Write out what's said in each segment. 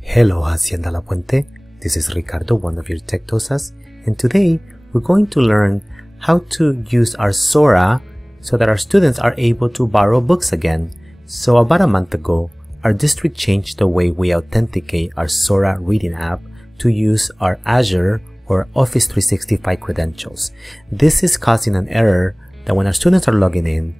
Hello Hacienda La Puente, this is Ricardo, one of your Tech TOSAs, and today we're going to learn how to use our Sora so that our students are able to borrow books again. So about a month ago, our district changed the way we authenticate our Sora reading app to use our Azure or Office 365 credentials. This is causing an error that when our students are logging in,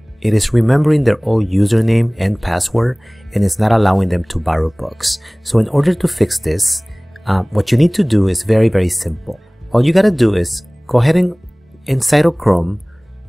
it is remembering their old username and password and it's not allowing them to borrow books. So in order to fix this, um, what you need to do is very, very simple. All you gotta do is go ahead and inside of Chrome,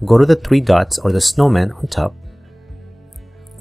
go to the three dots or the snowman on top,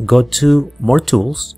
go to more tools,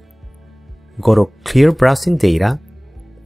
go to clear browsing data,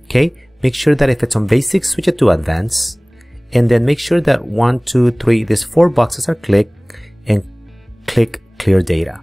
okay? Make sure that if it's on basic, switch it to advanced, and then make sure that one, two, three, these four boxes are clicked and click clear data.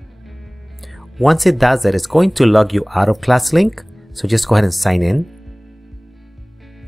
Once it does that, it's going to log you out of ClassLink. So just go ahead and sign in.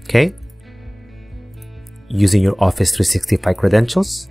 Okay. Using your Office 365 credentials.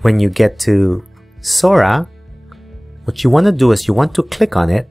When you get to Sora, what you want to do is you want to click on it.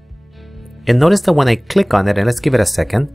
And notice that when I click on it, and let's give it a second,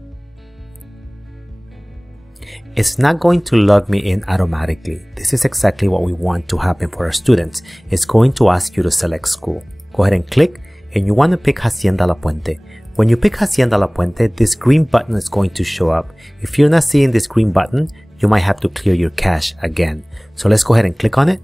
it's not going to log me in automatically. This is exactly what we want to happen for our students. It's going to ask you to select school. Go ahead and click and you want to pick Hacienda La Puente. When you pick Hacienda La Puente, this green button is going to show up. If you're not seeing this green button, you might have to clear your cache again. So let's go ahead and click on it.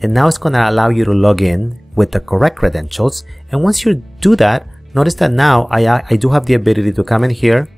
And now it's going to allow you to log in with the correct credentials. And once you do that, notice that now I, I do have the ability to come in here.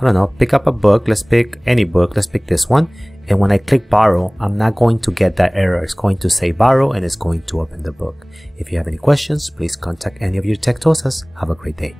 I don't know, pick up a book. Let's pick any book. Let's pick this one. And when I click borrow, I'm not going to get that error. It's going to say borrow and it's going to open the book. If you have any questions, please contact any of your Tech TOSAs. Have a great day.